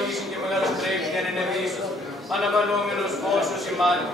ευλόγηση και μεγάλος πρέπει και ανενεβής, αναβαλόμενος φως ημάτι.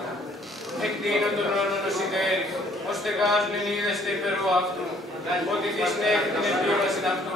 Εκτείνω τον όρνο νοσιδέρι, ως τεγάζουν ενίδεστε υπερού αυτού, ότι δυσνέχει την επίβαση αυτού,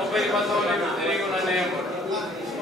ο περιπατών επιτερίγων ανέμων,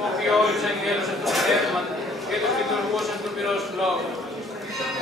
ο οποίος αγγέλους αυτού πνεύματα και τους λειτουργούς αυτού πυρός λόγου.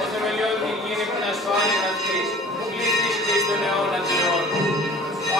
Ο θεμελιώδης γίνει που να ασφάλει αυτής, πλήθης της των αιώνα των αιώνων.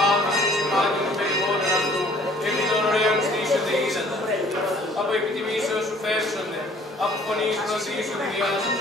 Άμεσος σημάδι του περιβόλων αυτού, επί των ωραίων στήσονται ίσατα. Από επιτιμήσεως σου φεύσονται, από φωνής προδίσου τη διάσωση.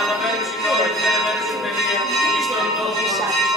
Αναμένουν συνόροι και αναμένουν συμπεδία, εις τον τόπο,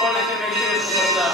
όλα θεμελίες σου σωστά.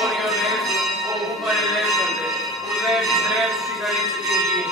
Όριον έρθουν, όπου παρελεύσονται, που δεν επιστρέψουν η καλύψη την γη.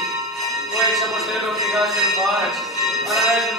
Που εξ αποστέλων πηγάσεων πάραξη, αναμένουν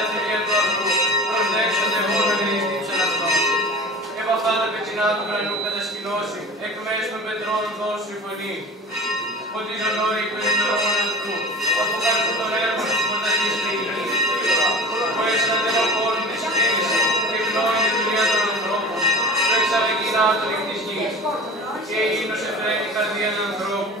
Και ίνος εφραίνει καρδία του ανθρώπου,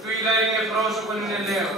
του ηλαρή είναι πρόσωπον είναι λέω.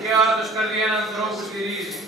Και άτος καρδία ανθρώπου στηρίζει.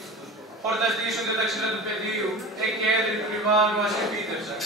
Χορταστήσονται τα ξύλα του πεδίου, εκεί έδρυ του λιμάνου ας επίτευσαν.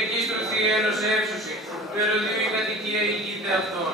Εκεί στρωθεί ένος έψουση, του ερωδίου η κατοικία ηγείται αυτών.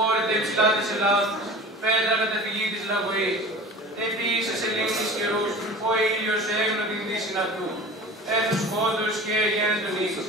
Όρεται υψηλά της Ελλάδος, πέτρα καταφυγή της λαγωής. Επίσης σε λίμνης καιρούς, ο ήλιος έγνω την δύση αυτού. Έθους κόντος και έγινε τον ήλιο.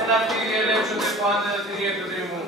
Εν αυτοί διελεύσονται πάντα τα θηρία του δρυμού.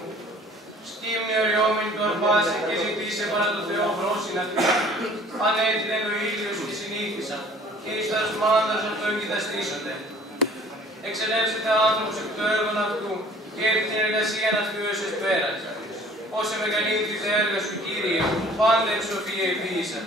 Σκύμνη οριόμενη του αρπάσε και ζητήσε παρά το Θεό βρόσιν αυτή. Ανέτεινε ο ήλιος και συνήθισαν, και εις τα σμάνδας αυτό εγκυταστήσονται. Εξελεύσετε άνθρωπος εκ του έργων αυτού, και έρθει την εργασία αυτού έως εις πέρας. Όσε μεγαλύτερη τα έργας σου, Κύριε, πάντα εν σοφία επίησαν.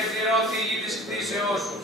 Εκπληρώθη η γη της κτήσεώς σου.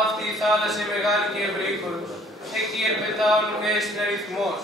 Αυτή η θάλασσα η μεγάλη και ευρύχωρος. Εκεί ερπετάουν στην αριθμός.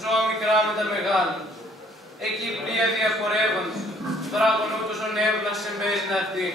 Ζώα μικρά με τα μεγάλα. Εκεί πλοία διαφορεύονται. Δράκον ούτως ο νεύλας σε μπέζιν αυτή.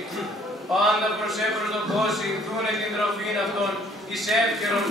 Πάντα προς έμπρος το κόσι, δούνε την τροφή αυτών, εις εύκαιρον,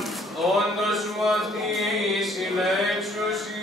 όντως σου αυτή η συλλέξουσι.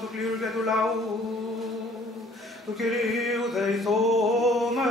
του κλήρου και του λαού, του Κυρίου δεηθούμε.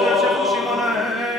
Διαψεύχους ημών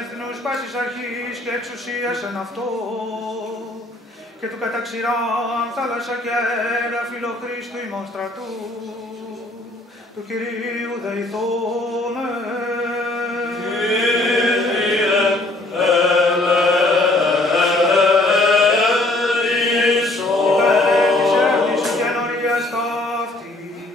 έθνους πάσης αρχής και εξουσίας εν αυτό και του καταξηράν θάλασσα και αέρα φιλοχρήστου ημών στρατού του Κυρίου δεηθούμε.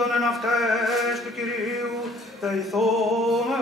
Βυστικούντων εν αυτές του Κυρίου δεηθούμε.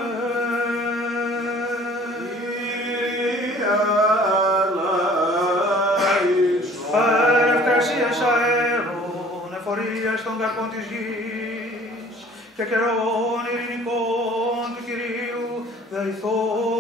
Ευκρασίες αέρων, εφορίας των καρπών της γης και καιρών ειρηνικών του Κυρίου δεηθούμε.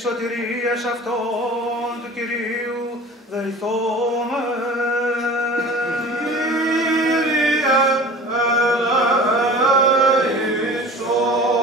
Της σωτηρίας αυτών του Κυρίου δεηθούμε.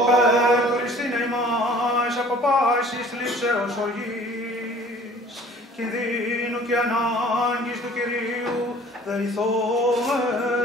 Περκουριστήνε ημάς από πάσης θλίψεως οργής, κινδύνου και ανάγκης του Κυρίου δεηθούμε.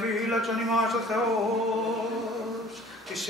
Διαφύλαξον ημάς ο Θεός, της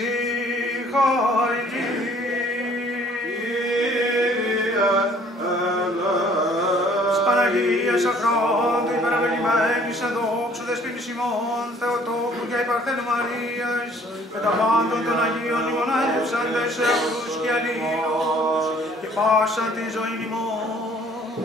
Της Παναγίας Αχρόντου υπεραβελημένης εν δόξου δεσποίνης ημών Θεοτόκου και υπαρθένου Μαρίας και τα πάντων των Αγίων ημωνεύσαντες σε αυτούς και αλλήλους και πάσαν την ζωή ημών.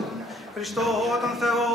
Χριστό τον Θεό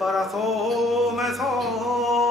παραθόμεθο.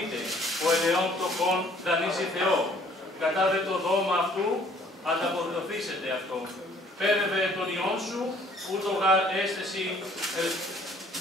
Αποθανείται. Ο ελαιόν πτωχών δανείζει Θεό. Κατά δε το δώμα αυτού ανταποδοθήσετε αυτό. Πέρευε τον ιόν σου, ούτω γαρ αίσθηση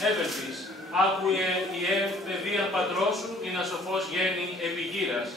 έβελπης. Άκουε η εμ παιδείαν πατρός σου, είναι ασοφός γέννη επιγύρας.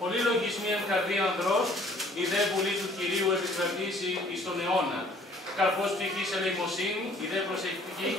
Πολύ λογισμίαν καρδία ανδρός, η δε βουλή του Κυρίου επικρατήσει εις τον αιώνα. Καρπός ψυχής ελεημοσύνη, η δε προσεκτική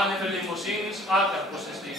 άνευ ελεημοσύνης άκαρπος εστί.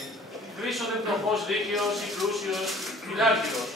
Χρήσο δε πτωχός δίκαιος ή πλούσιος φιλάρχυρος.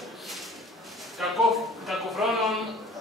Κακό, κακοφρόνων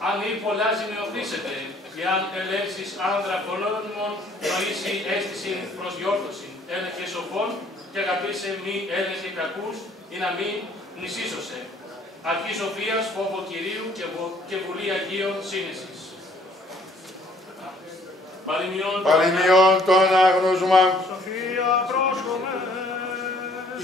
αν ή πολλά ζημιοθήσετε, και αν ελέγξεις άνδρα πολέμων, νοήσει αίσθηση προς διόρθωση. Έλεγχε σοφών και αγαπήσε μη έλεγχε κακούς, ή να μην μνησίσωσε. Αρχής σοφίας, φόβο Κυρίου και, βο, και βουλή Αγίων σύνεσης. Παροιμιών των Παροιμιών το ανάγνωσμα, Σοφία πρόσκομε.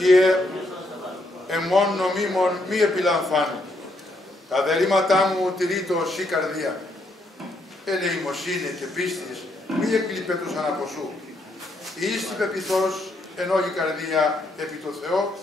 Ιε εμών νομίμων μη επιλαμφάνω. Τα δερήματά μου τηρείτο η καρδία. Ελεημοσύνη και πίστης μη εκλειπέτουσαν από σου. Η ίστη πεπιθός ενώ η καρδία επί το Θεό,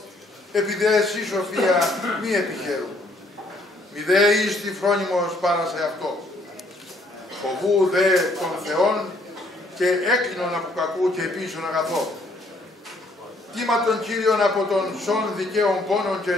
επί δε εσύ σοφία μη επιχαίρου. Μη δε ίστη φρόνιμος πάρα σε αυτό. Φοβού δε των Θεών και έκλεινον από κακού και επίσης αγαθό. Τίμα των Κύριων από τον σών δικαίων πόνων και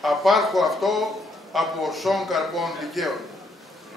απάρχω αυτό από σών καρπών δικαίων.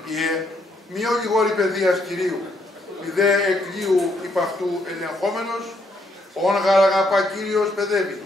Ιε, μη ολιγόρη παιδείας Κυρίου, μη δε εκλείου υπ' αυτού ελεγχόμενος, ον γαραγαπά Κύριος παιδεύει,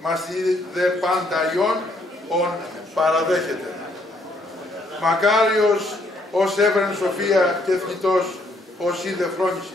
μας δε πάντα ιών, ον παραδέχεται. Μακάριος ως έβρεν σοφία και θνητός ως είδε φρόνηση.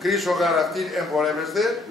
Κρίσο γαρ αυτήν εμπορεύεστε,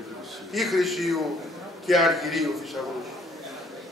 ή χρυσίου και αργυρίου θησαυρούς.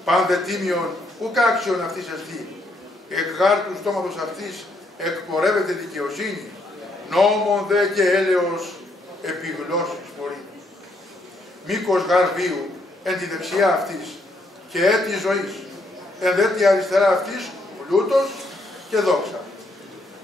Πάντε τίμιον ουκ άξιον αυτής εστί. Εκ γάρ του στόματος αυτής εκπορεύεται δικαιοσύνη, νόμον δε και έλεος επιγλώσσης μπορεί. Μήκος γάρ βίου εν τη δεξιά αυτής και έτη ζωής, εν δε τη αριστερά αυτής πλούτος και δόξα.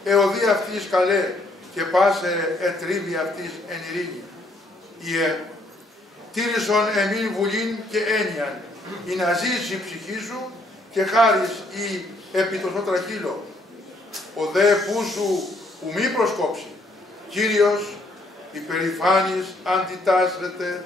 Εωδή αυτής καλέ και πάσε ετρίβη αυτής εν ειρήνη. Ιε, τήρησον εμήν βουλήν και έννοιαν, η να ζήσει η ψυχή σου και χάρις ή επί το τραχύλο. Ο δε που σου που μη προσκόψει. Κύριος υπερηφάνης αντιτάσσεται,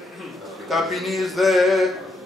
ταπεινής δε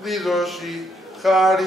δίδωση χάρη.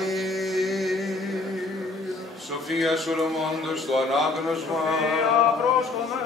Σοφία Σολομώντος το ανάγνωσμα. Σοφία πρόσκομε.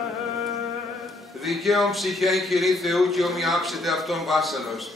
Δικαίων ψυχέν χειρή Θεού και ομοιάψετε αυτόν βάσαλος.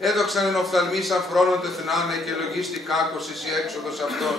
Έδοξαν εν οφθαλμής αφρόνων τεθνάνε και λογίστη κάκος η έξοδος αυτών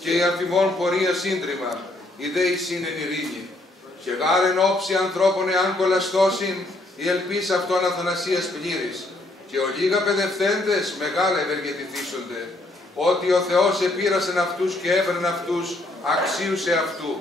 και η αφημών πορεία σύντριμα, η δέη σύνεν ειρήνη. Και γάρεν όψη ανθρώπων εάν κολαστώσιν, η ελπίς αυτών αθανασίας πλήρης. Και ο λίγα παιδευθέντες μεγάλα ευεργετηθήσονται, ότι ο Θεός επήρασεν αυτούς και έβρεν αυτούς αξίους σε αυτού.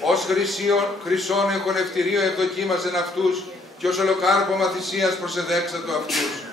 Ως χρυσίον, χρυσόν εχονευτηρίο ευδοκίμασεν αυτούς και ως ολοκάρπωμα θυσίας προσεδέξατο αυτούς.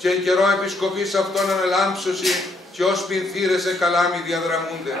Και εν καιρό επισκοπής αυτών ανελάμψωση και ως πινθύρες σε καλάμι διαδραμούνται.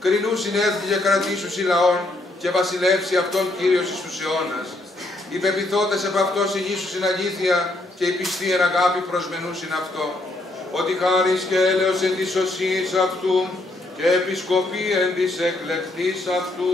Κρινούς συνέθλι και κρατήσουσι λαών και βασιλεύσει αυτόν Κύριος εις τους αιώνας. Οι πεπιθώτες επ' αυτό συνήσουσιν αλήθεια και η πιστή εν αγάπη προσμενούσιν αυτό. Ότι χάρις και έλεος εν της σωσής αυτού και επισκοπή εν της εκλεκτής αυτού.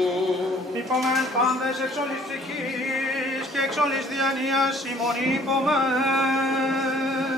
Υπομεν πάντες εξ όλης ψυχής και εξ όλης διανοίας ημών υπομεν.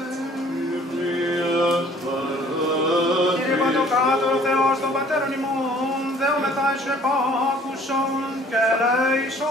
Κύριε Παντοκράτορ Θεός των Πατέρων ημών, δεόμεθα εις επάκουσον και ελέησον.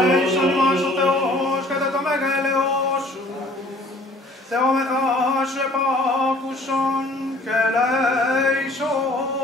Ελέησον ημάς ο Θεός κατά το μεγαλειό σου. Θεόμεθα εις επάκουσον και ελέησον.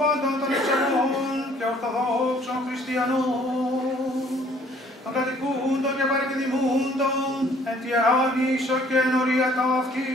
πάντα των εξαγωγών και ορθοδόξων χριστιανών, των κατοικούντων και παρεπιδημούντων, εν τη αράνησο και ενωρία ταυτή.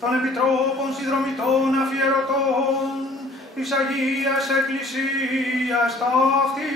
των επιτρόπων συνδρομητών αφιερωτών, της Αγίας Εκκλησίας ταυκή.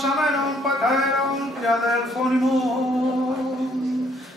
αψαμένων πατέρων και αδέλφων ημών,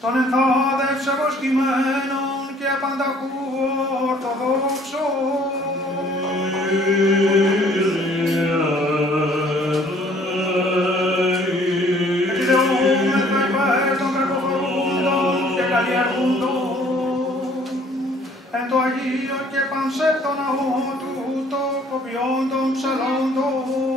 των ενθάδευσε προσκυμένων και πανταχού ορθοδόξων,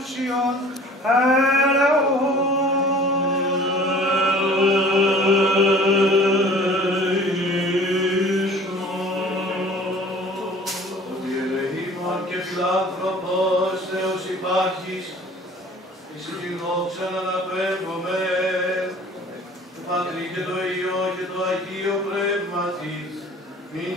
Lucian, and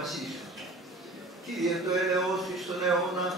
βασίλισσα. Κύριε το έλεό σου στον αιώνα,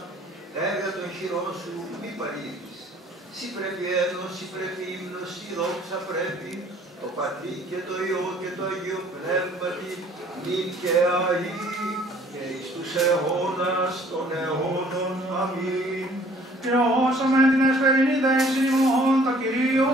έργα των χειρών σου μη παρήγεις. Σύ πρέπει ένος, σύ πρέπει ύμνος, σύ δόξα πρέπει, το Πατή και το Υιό και το Αγίο Πνεύματι, νυν και αή και εις τους αιώνας των αιώνων. Αμήν. Κληρώσαμε την εσπερινή δέση ημών, το Κυρίο.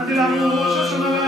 Αντιλαμβούσασαι με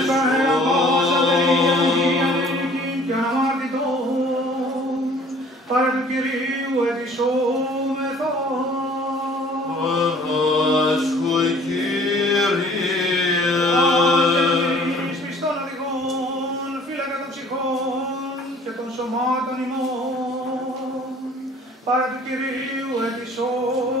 I'll give you what you show.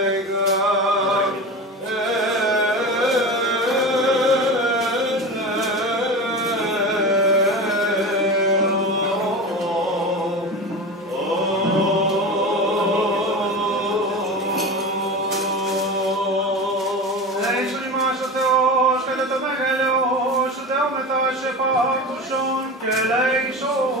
Πάκουσον και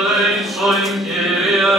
Ελέησον, Κύριε,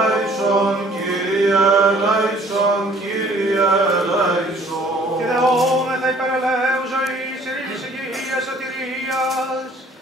ελέησον, Κύριε,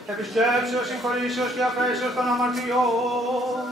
σωτηρίας, επισκέψεως, συγχωρήσεως και αφέσεως των αμαρτιών,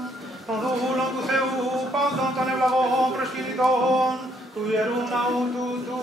των δούλων του Θεού, πάντων των ευλαβών προσκυνητών, του Ιερού Ναού τούτου.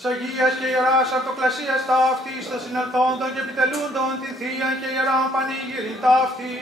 Σ' Αγίας και Ιεράς Αυτοκλασίας ταύτης των συνελθόντων και επιτελούντων την Θεία και Ιεράν Πανήγυριν ταύτη,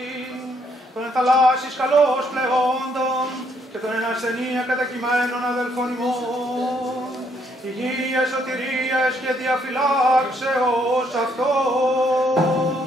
των ενθαλάσσης καλώς πλεόντων και των εν ασθενεία κατακειμένων αδελφών ημών, υγείας, σωτηρίας και διαφυλάξεως αυτός.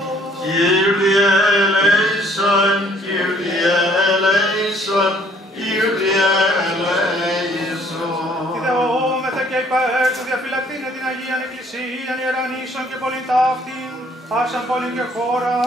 Κύριε ελέησον, Κύριε ελέησον, Κύριε ελέησον. Ιδεόμεθα και υπέρ του διαφυλακτήνε την Αγίαν Εκκλησίαν ιερανίσων και πολλήν ταύτην, άσαν πόλην και χώρα,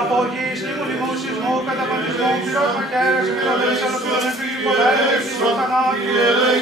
από γης λίμου λιμού σεισμού, καταπαντισμού, πυρός μακέρας, πυροδές, ολοκληρών εμφυλίου πολέμου, ευθύσεων θανάτου,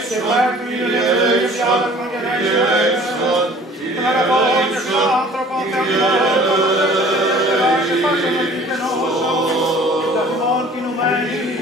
και υπέρ του ήλιου ελευθερίου και διάδρακων και νέων των αγαθών και φιλάνθρωπων θεαυτών, και πάσων εκεί και νόσο, τα θυμών κινουμένοι,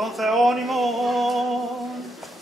των Θεών ημών,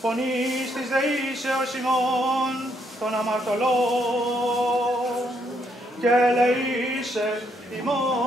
φωνής της δεήσεως ημών των αμαρτωλών και ελεήσε ημών.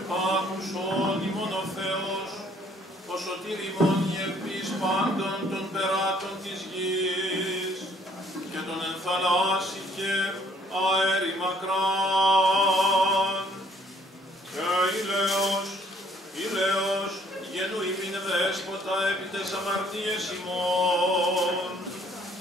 Επάκουσον ημών ο Θεός, ο σωτήρ ημών η ελπίς πάντων των περάτων της γης, και τον ενθαλάσσει και αέρι μακράν. Και ηλέος, ηλέος, γενού ημίν δέσποτα επί τες αμαρτίες ημών,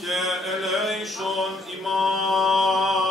και ελέησον ημάς.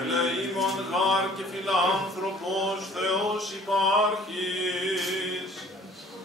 Ελεήμων γάρ και φιλάνθρωπος Θεός υπάρχεις,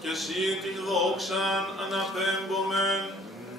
και εσύ την δόξαν αναπέμπομεν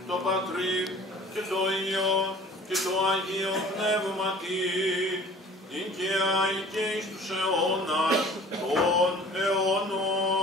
το Πατρί και το Υιό και το Αγίο Πνεύματι, ειν και αη και εις τους αιώνας των αιώνων.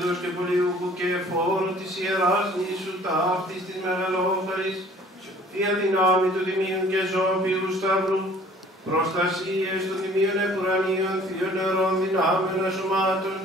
Προστάτηδος και πολιούχου και εφόρου της Ιεράς νήσου ταύτης της Μεγαλόχαρης, Θεία δυνάμει του Τιμίου και Ζώπιου Σταύρου, προστασίες των Τιμίων Επουρανίων, Θείων Νερών δυνάμεων σωμάτων,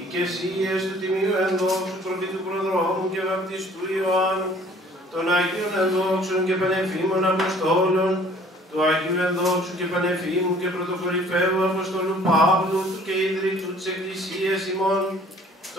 οικεσίες του Τιμίου Ενδόξου Προφήτου Προδρόμου και Βαπτιστού Ιωάννου, των Αγίων Ενδόξων και Πανεφήμων Αποστόλων, του Αγίου Ενδόξου και Πανεφήμου και Πρωτοκορυφαίου Αποστολού Παύλου του και Ιδρυτού της Εκκλησίας ημών,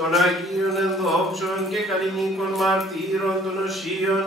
των Αγίων Ενδόξων και Καλλινίκων Μαρτύρων των Οσίων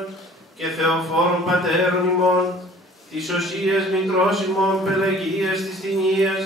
και Θεοφόρων Πατέρων ημών, της Οσίας Μητρός ημών Πελαγίας της Τινίας,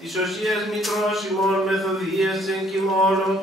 της Οσίας Μητρός ημών Μεθοδίας της Εγκυμόνων,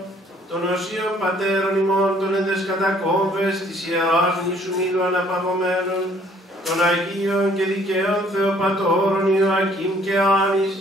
των Οσίων Πατέρων ημών των εντεσκατακόμβες της Ιεράς Νήσου Μήλου Αναπαγωμένων, των Αγίων και Δικαίων Θεοπατώρων Ιωακήμ και Άνης,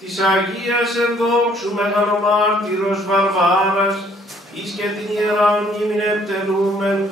της Αγίας Ενδόξου Μεγαλομάρτυρος Βαρβάρας, εις και την Ιεράν Νήμην επιτελούμεν,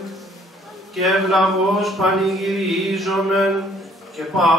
και ευλαβώς πανηγυρίζομεν, και πάντων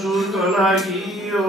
σου των Αγίων.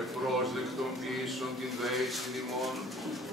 Ευπρόσδεκτον πίσω την δέησιν ημών,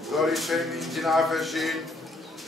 Δόρισε μην την άφεση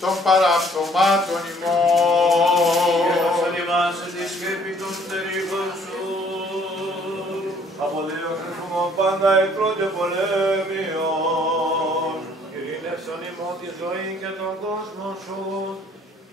των παραπτωμάτων ημών. Ανιμάσαι τη σκέπη των τερίγων σου. Απολύω χρησμόν πάντα εχθρό και πολέμιον. Ειρήνευσον ημών τη ζωή και τον κόσμο σου.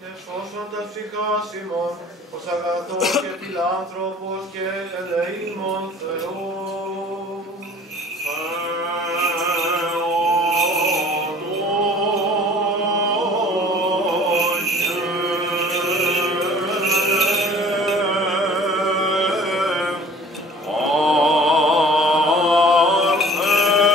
Και σώσον τα ψυχάς ημών, ως αγαθός και φιλάνθρωπος και ελεήμων Θεού.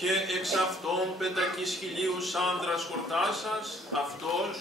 Και εξ αυτών πεντακής χιλίους άνδρας χορτάσας, αυτός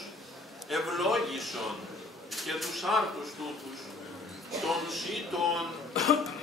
ευλόγησον και τους άρτους τούτους, των σύτων,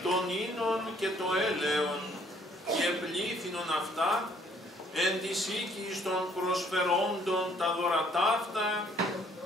των ίνων και το έλεον, και επλήθυνον αυτά, εν της οίκης των προσφερόντων τα δωρατάφτα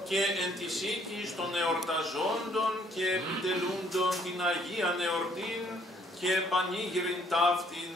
και εν της οίκης των εορταζόντων και επιτελούντων την Αγία Εορτήν και πανήγυριν ταύτην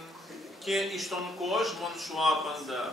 και εις τον κόσμον σου άπαντα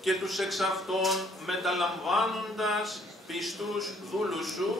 και τους εξ αυτών μεταλαμβάνοντας πιστούς δούλους σου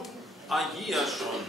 αγίασον.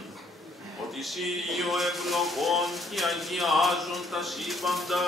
Ότι εσύ ο ευλογών και αγιάζον τα σύμπαντα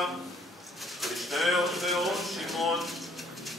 Χριστέ ο Θεός ημών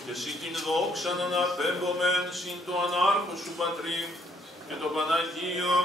και εσύ την δόξαν αναπέμπομεν συν το ανάρχο σου Πατρί και το Παναγίο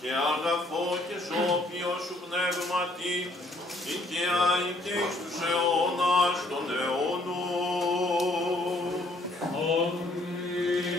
και αγαθό και ζώπιο σου πνεύματι οικιάη και εις τους αιώνας των αιώνων.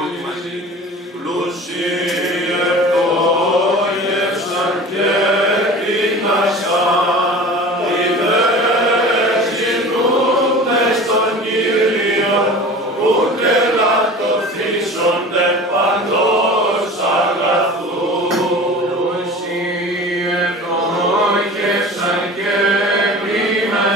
Όλοι μαζί. Πλούσιοι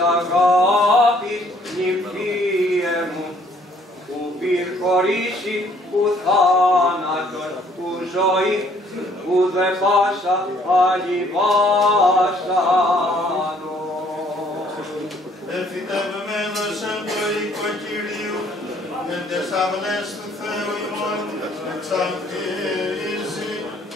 της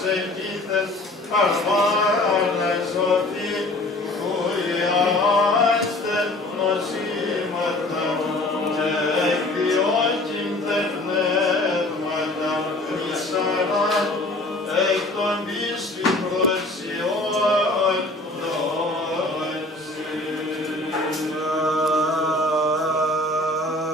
Saint Ethan, Parnaval,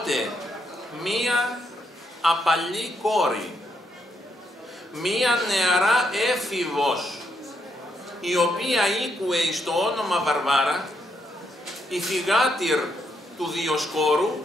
ότε μία απαλή κόρη, μία νεαρά έφηβος, η οποία ήκουε εις το όνομα Βαρβάρα, η φυγάτηρ του Διοσκόρου,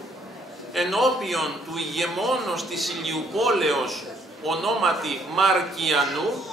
ενώπιον του ηγεμόνος της Ηλιουπόλεως ονόματι Μαρκιανού,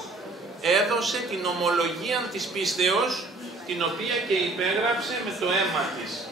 έδωσε την ομολογία της πίστεως, την οποία και υπέγραψε με το αίμα της.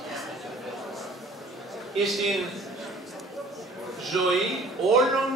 Εις την ζωή όλων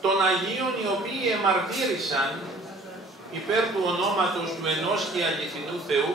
των Αγίων οι οποίοι εμαρτύρησαν υπέρ του ονόματος του ενός και αληθινού Θεού,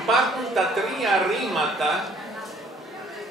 υπάρχουν τα τρία ρήματα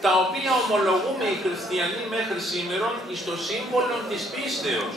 τα οποία ομολογούμε οι χριστιανοί μέχρι σήμερα εις το σύμβολο της πίστεως.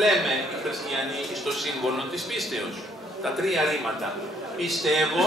Λέμε οι χριστιανοί εις το σύμβολο της πίστεως. Τα τρία ρήματα. Πιστεύω,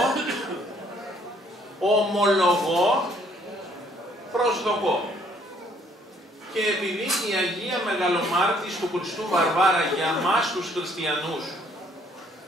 ομολογώ, προσδοκώ. Και επειδή η Αγία Μεγαλομάρτης του Χριστού Βαρβάρα για μας τους χριστιανούς,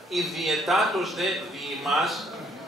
ιδιαιτάτως δε δι' μας,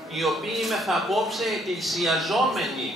οι οποίοι μεθα απόψε εκκλησιαζόμενοι,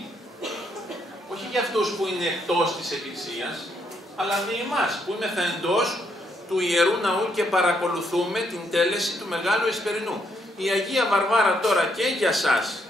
όχι για αυτούς που είναι εκτός της Εκκλησίας, αλλά δι' εμάς που είμαστε εντός του Ιερού Ναού και παρακολουθούμε την τέλεση του Μεγάλου Εσπερινού. Η Αγία Βαρβάρα τώρα και για σας,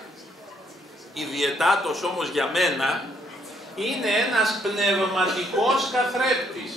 ιδιαιτάτως όμως για μένα, είναι ένας πνευματικός καθρέπτης.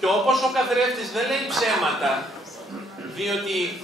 Και όπως ο καθρέπτης δεν λέει ψέματα, διότι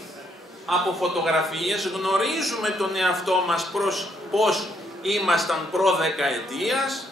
από φωτογραφίες γνωρίζουμε τον εαυτό μας προς πώς ήμασταν προ δεκαετίας,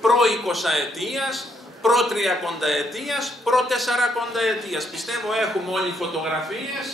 προ εικοσαετίας, προ τριακονταετίας, προ τεσσαρακονταετίας. Πιστεύω έχουμε όλοι φωτογραφίες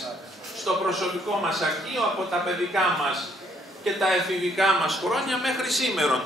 στο προσωπικό μας αρχείο από τα παιδικά μας και τα εφηβικά μας χρόνια μέχρι σήμερα.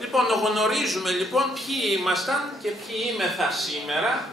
Λοιπόν, γνωρίζουμε λοιπόν ποιοι ήμασταν και ποιοι είμεθα σήμερα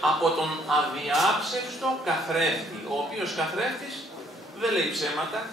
από τον αδιάψευστο καθρέφτη, ο οποίος καθρέφτης δεν λέει ψέματα,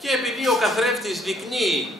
και επειδή ο καθρέφτης δεικνύει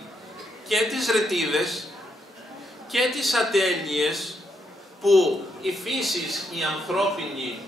και τις ρετίδες και τις ατέλειες που η φύση η ανθρώπινη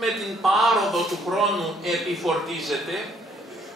με την πάροδο του χρόνου επιφορτίζεται,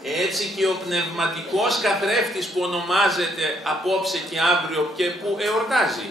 έτσι και ο πνευματικός καθρέφτης που ονομάζεται απόψε και αύριο και που εορτάζει,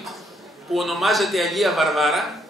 που ονομάζεται Αγία Βαρβάρα,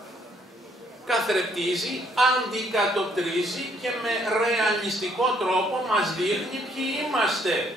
καθρεπτίζει, αντικατοπτρίζει και με ρεαλιστικό τρόπο μας δείχνει ποιοι είμαστε.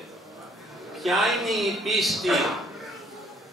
Ποια είναι η πίστη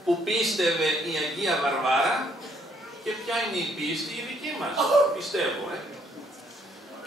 που πίστευε η Αγία Βαρβάρα και ποια είναι η πίστη η δική μας, πιστεύω. Ε.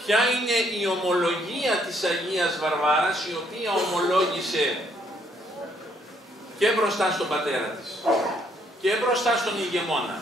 Ποια είναι η ομολογία της Αγίας Βαρβάρας η οποία ομολόγησε και μπροστά στον πατέρα της και μπροστά στον ηγεμόνα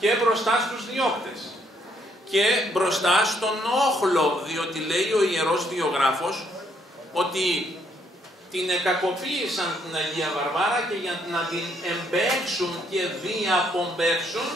και μπροστά στους διώκτες και μπροστά στον όχλο, διότι λέει ο Ιερός Βιογράφος ότι την εκακοποίησαν την Αγία Βαρβάρα και για να την εμπέξουν και διαπομπεύσουν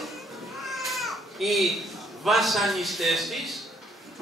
οι βασανιστές της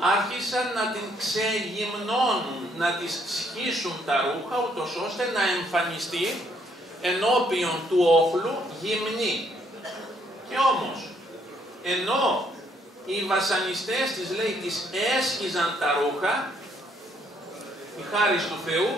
άρχισαν να την ξεγυμνώνουν, να της σχίσουν τα ρούχα ούτως ώστε να εμφανιστεί ενώπιον του όχλου γυμνή. Και όμως, ενώ οι βασανιστές της λέει τις έσχιζαν τα ρούχα, η χάρη του Θεού,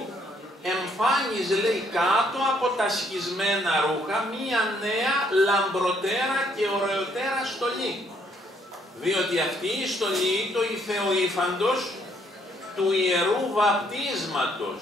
εμφάνιζε λέει κάτω από τα σχισμένα ρούχα μία νέα λαμπροτέρα και ωραιοτέρα στολή. Διότι αυτή η στολή το η Θεοήφαντος του Ιερού Βαπτίσματος.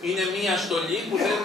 Είναι μία στολή που δεν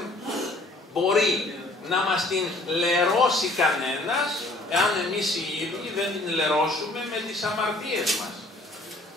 μπορεί να μας την λερώσει κανένας εάν εμείς οι ίδιοι δεν την λερώσουμε με τις αμαρτίες μας.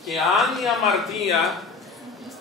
Και αν η αμαρτία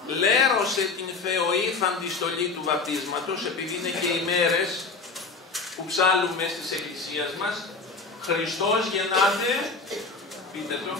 λέρωσε την θεοήφαντη στολή του βαπτίσματος, επειδή είναι και οι μέρες που ψάλουμε στις εκκλησίες μας, Χριστός γεννάται, πείτε το,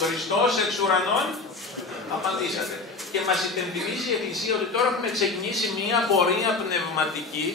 Χριστός εξ ουρανών, απαντήσατε. Και μας υπενθυμίζει η Εκκλησία ότι τώρα έχουμε ξεκινήσει μία πορεία πνευματική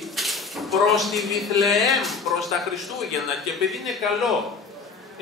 προς τη Βιθλεέμ, προς τα Χριστούγεννα και επειδή είναι καλό,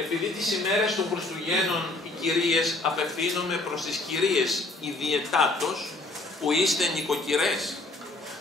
επειδή τις ημέρες των Χριστουγέννων οι κυρίες απευθύνομαι προς τις κυρίες ιδιαιτάτως που είστε νοικοκυρές,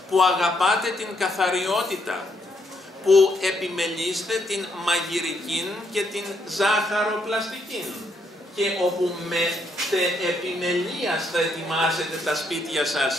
που αγαπάτε την καθαριότητα, που επιμελείστε την μαγειρική και την ζάχαροπλαστική και όπου με τε επιμελίας θα ετοιμάσετε τα σπίτια σας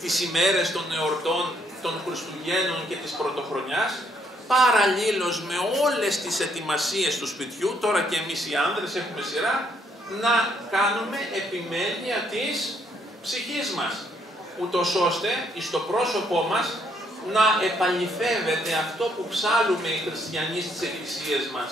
τις ημέρες των εορτών των Χριστουγέννων και της Πρωτοχρονιάς, παραλλήλως με όλες τις ετοιμασίες του σπιτιού, τώρα και εμείς οι άνδρες έχουμε σειρά, να κάνουμε επιμέλεια της ψυχής μας, ούτως ώστε στο πρόσωπό μας να επαληθεύεται αυτό που ψάλουμε οι χριστιανοί στις εκκλησίες μας.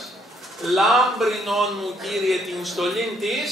Λάμπρινον μου Κύριε την στολήν της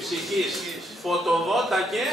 ψυχής, φωτοβότα και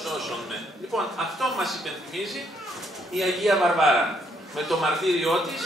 σώσον με. Λοιπόν, αυτό μας υπενθυμίζει η Αγία Βαρβάρα. Με το μαρτύριό της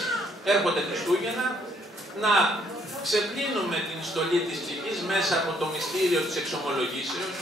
έρχονται Χριστούγεννα να ξεπλύνουμε την στολή της ψυχής μέσα από το μυστήριο της εξομολογήσεως,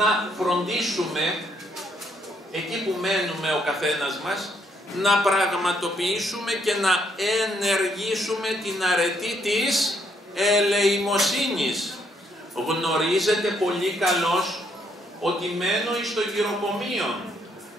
να φροντίσουμε εκεί που μένουμε ο καθένας μας, να πραγματοποιήσουμε και να ενεργήσουμε την αρετή της ελεημοσύνης. Γνωρίζετε πολύ καλώς ότι μένω εις το γυροκομείο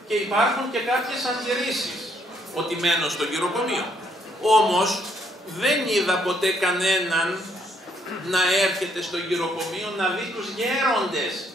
και υπάρχουν και κάποιες αντιρρήσεις ότι μένω στο γυροκομείο. Όμως δεν είδα ποτέ κανέναν να έρχεται στο γυροκομείο να δει τους γέροντες.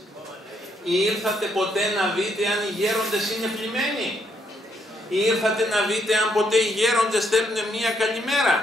Ή ήρθατε ποτέ να δείτε αν οι γέροντες είναι πλημμένοι; Ή ήρθατε να δείτε αν ποτέ οι γέροντες στέλνουν μία καλημέρα.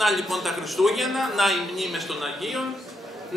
Να λοιπόν τα Χριστούγεννα, να οι μνήμες των Αγίων,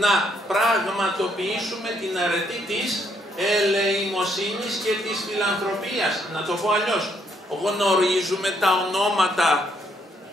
να πραγματοποιήσουμε την αρετή της ελεημοσύνης και της φιλανθρωπίας. Να το πω αλλιώς. Γνωρίζουμε τα ονόματα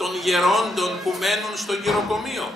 των γερόντων που μένουν στο γυροκομείο.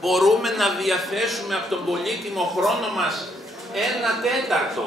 Μπορούμε να διαθέσουμε από τον πολύτιμο χρόνο μας ένα τέταρτο,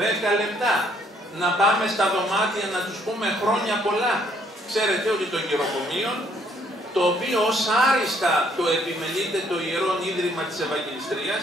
δέκα λεπτά, να πάμε στα δωμάτια να τους πούμε χρόνια πολλά. Ξέρετε ότι το γυροκομείο, το οποίο ως άριστα το επιμελείται το Ιερό Ίδρυμα της Ευαγγελιστρίας,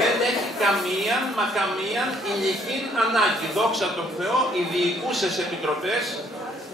δεν έχει καμία μα καμία ηλική ανάγκη. Δόξα τω Θεώ, οι διοικούσες επιτροπές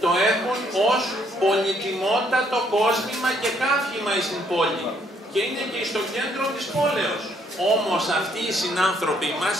το έχουν ως πολυτιμότατο κόσμημα και καύχημα στην πόλη και είναι και στο κέντρο της πόλεως. Όμως αυτοί οι συνάνθρωποι μας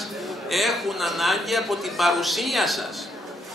έχουν ανάγκη από την παρουσία σας,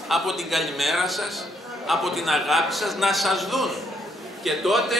από την καλημέρα σας, από την αγάπη σας, να σας δουν. Και τότε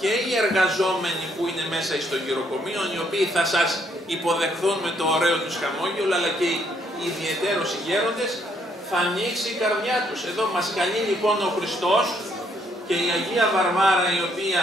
και οι εργαζόμενοι που είναι μέσα στο γυροκομείο, οι οποίοι θα σας υποδεχθούν με το ωραίο τους χαμόγελο, αλλά και οι ιδιαιτέρως οι γέροντες, θα ανοίξει η καρδιά τους. Εδώ μας καλεί λοιπόν ο Χριστός και η Αγία Βαρβάρα η οποία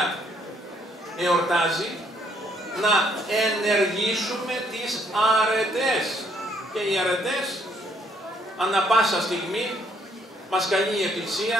εορτάζει, να ενεργήσουμε τις αρετές. Και οι αρετές, ανα πάσα στιγμή, μας καλεί η Εκκλησία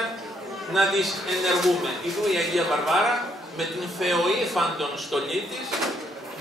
να τις ενεργούμε. Ιδού η Αγία Βαρβάρα, με την Θεοήφαντον στολή της,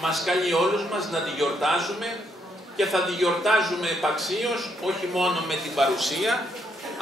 μας καλεί όλους μας να τη γιορτάζουμε και θα τη γιορτάζουμε επαξίως, όχι μόνο με την παρουσία,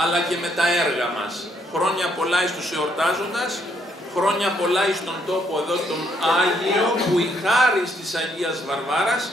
αλλά και με τα έργα μας. Χρόνια πολλά εις τους εορτάζοντας, χρόνια πολλά εις τον τόπο εδώ τον Άγιο, που η χάρη της Αγίας Βαρβάρας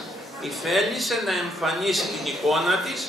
ηθέλησε να εμφανίσει την εικόνα της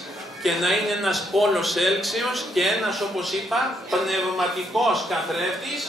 και να είναι ένας πόλος έλξεως και ένας, όπως είπα, πνευματικός καθρέφτης,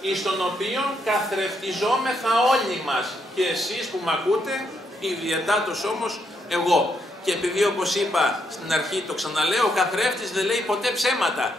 εις τον οποίο καθρεφτιζόμεθα όλοι μας και εσείς που με ακούτε, ιδιαιτάτος όμως εγώ. Και επειδή όπως είπα στην αρχή το ξαναλέω, ο καθρέφτης δεν λέει ποτέ ψέματα.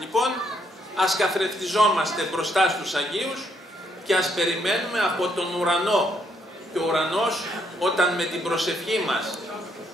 Λοιπόν, ας καθρεφτιζόμαστε μπροστά στους Αγίους και ας περιμένουμε από τον ουρανό. Και ο ουρανός όταν με την προσευχή μας,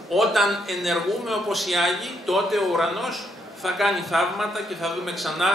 όταν ενεργούμε όπως οι Άγιοι, τότε ο ουρανός θα κάνει θαύματα και θα δούμε ξανά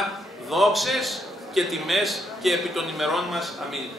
δόξες και τιμές και επί των ημερών μας. Αμήν.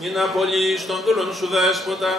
Νίνα πολύ στον δούλον σου δέσποτα,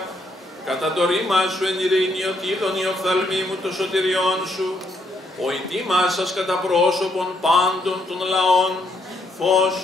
κατά το ρήμα σου εν ειρήνη, ότι είδον η οφθαλμή μου το σωτηριόν σου, ο ητήμα σας κατά πρόσωπον πάντων των λαών, φως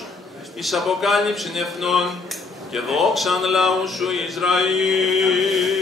εις αποκάλυψην εθνών και δόξαν λαού σου Ισραήλ.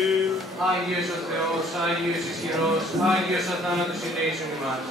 Άγιος ο Θεός, Άγιος ισχυρός, Άγιος αθάνατος ηλέησον ημάς.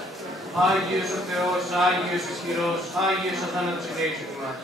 Άγιος ο Θεός, Άγιος ισχυρός, Άγιος αθάνατος ηλέησον ημάς.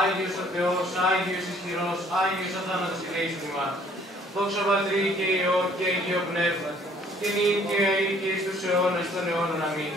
Άγιος ο Θεός, Άγιος ισχυρός, Άγιος αθάνατος ηλέησον ημάς. Δόξα Πατρί και Υιό και Αγίο Πνεύμα, και νυν και αεί και εις τους αιώνας των αιώνων αμήν.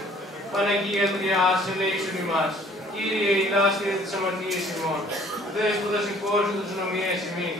Παναγία Τριάς, ελέησον ημάς. Κύριε, η λάστρια της αμαρτίας ημών. Δέσποτα συγχώρησε τους νομιές ημών.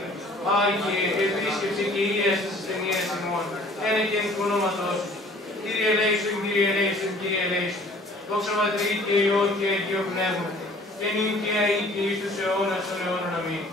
Άγιε, επίσκεψη και ήρια στις ασθενείες ημών. Ένα και εν ονόματός σου. Κύριε ελέησον, Κύριε ελέησον, Κύριε ελέησον. Δόξα Πατρί και Υιό και Αγίο Πνεύμα. Και νυν και αεί και εις τους αιώνας των αιώνων αμήν.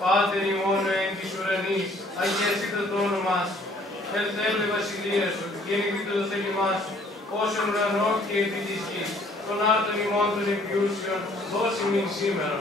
Πάτερ ημών εν της ουρανής, αγιαστήτω το όνομά σου. Ελθέλε η βασιλείας σου, γεννηθήτω το θέλημά σου, ως εν ουρανό και επί της γης. Των άρτων ημών των επιούσιων, δώσει μην σήμερα.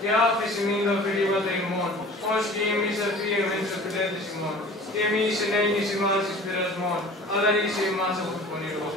Και άφηση μην τα περίβατα ημών, ως και εμείς αφήρουμε τους οφειλέτες ημών. Και εμείς εν έννοις ημάς εις πειρασμών, αλλά ρίσε ημάς από το πονηρό.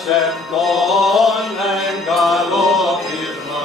Το σεπτόν εγκαλόπισμα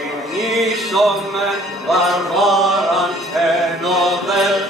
Υμνήσομε βαρβάραν ενωδέλ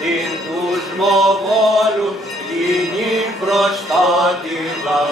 την τους μοβόλου γίνει προστάτηλα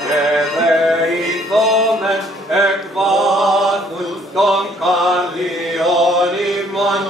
και δεηθόμεν εκ βάθους των καρδιών ημών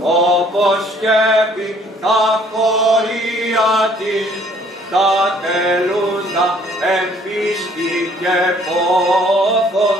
όπως σκέπη τα χωρία της τα τελούντα εν πίστη και πόθο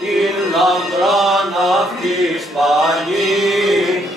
την λαμπράν αυτής πανηγύρι.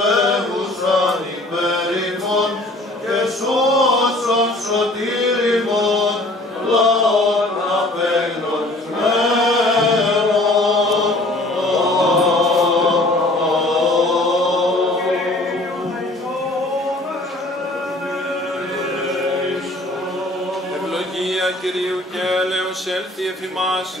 Έλεος έλθει εφ' ημάς,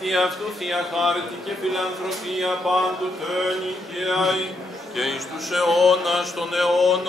τι αυτού θεία χάρητη και φιλανθρωπία πάντοτε νικιάει και εις τους αιώνας των αιώνων.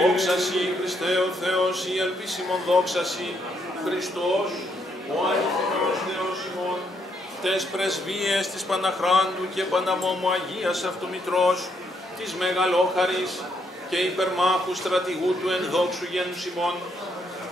Δόξα Σοι, Χριστέ ο Θεός, η ελπίσιμον δόξα Σοι, Χριστός, ο αληθινός Θεός ημών, τες πρεσβείες της Παναχράντου και Παναμόμου Αγίας Αυτομητρός, της Μεγαλόχαρης και υπερμάχου στρατηγού του ενδόξου γένους ημών,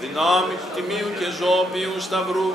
δυνάμει του τιμίου και ζώπιου σταυρού,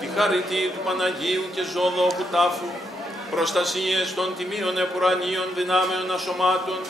τη χαριτή του Παναγίου και ζώδοχου τάφου, προστασίες των τιμίων επουρανίων δυνάμεων ασωμάτων,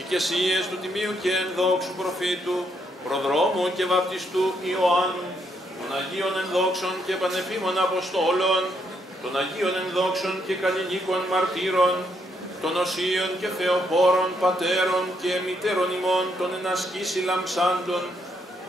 οικεσίες του τιμίου και ενδόξου προφήτου, προδρόμου και βαπτιστού Ιωάννου, των Αγίων ενδόξων και πανεφήμων Αποστόλων, των Αγίων ενδόξων και καλλινίκων μαρτύρων, των οσίων και θεοχώρων πατέρων και μητέρων ημών των ενασκήσει λαμψάντων,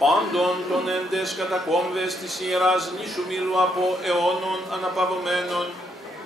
πάντων των έντες κατακόμβες της Ιεράς νήσου Μήλου από αιώνων αναπαυωμένων,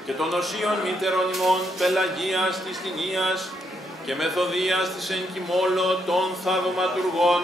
και των οσίων μητέρων ημών Πελαγίας της Τινίας και Μεθοδίας της Εγκυμόλο των θαυματουργών,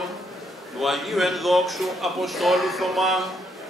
του Αγίου Ενδόξου Αποστόλου Θωμά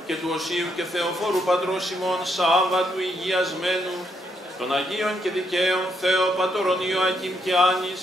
και του Οσίου και Θεοφόρου Πατρός ημών Σάββα του Υγιασμένου, των Αγίων και Δικαίων Θεό Πατώρων Ιωακήμ και Άνης,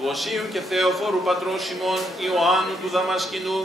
του Οσίου και Θεοφόρου Πατρός ημών Ιωάννου του Δαμασκηνού,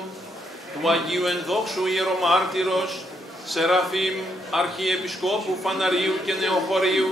του Αγίου Ενδόξου Ιερομάρτυρος, Σεραφείμ, Αρχιεπισκόπου Φαναρίου και Νεοχωρίου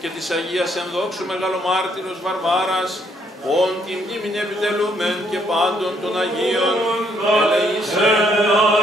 και της Αγίας Ενδόξου Μεγαλομάρτυρος Βαρβάρας, όν τη μνήμην επιτελούμεν και πάντων των Αγίων, ελεήσε,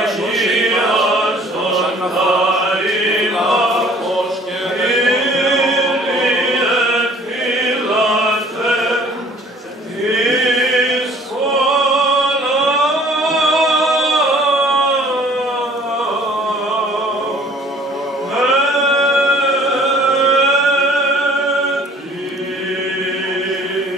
Ιησούς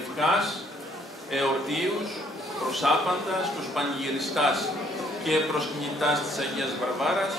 Ευχάς, εορτίους, προσάπαντας, τους πανηγυριστάς και προσκυνητάς της Αγίας Βαρβάρας,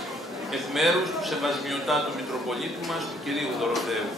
εκ μέρους του Σεβασμιωτάτου Μητροπολίτου μας, του Κυρίου Δωροθέου.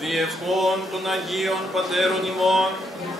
Διευχών των Αγίων Πατέρων ημών,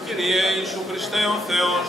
Κύριε Ιησού Χριστέ ο Θεός,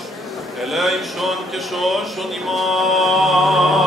ελέησον και σώσον ημών.